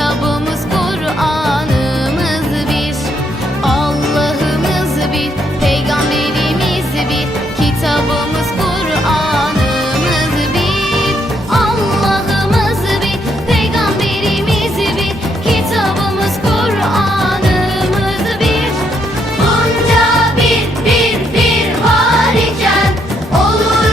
kitabımız Kur'an.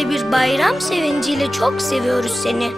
Ve bir bayram sevinciyle çok seviyoruz seni.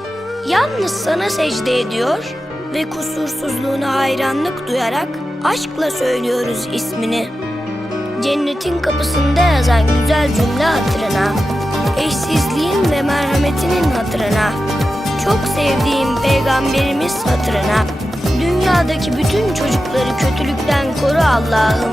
Yalnız sana secde ediyor ve kusursuzluğuna hayranlık duyarak aşkla söylüyoruz ismini. Cennetin kapısında yazan güzel cümle hatırına, eşsizliğin ve merhametinin hatırına, çok sevdiğim peygamberimiz hatırına, dünyadaki bütün çocukları kötülükten koru Allah'ım.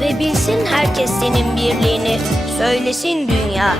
Ve bilsin herkes senin birliğini, söylesin dünya.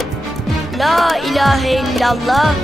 La ilahe illallah,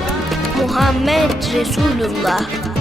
Muhammed Resulullah.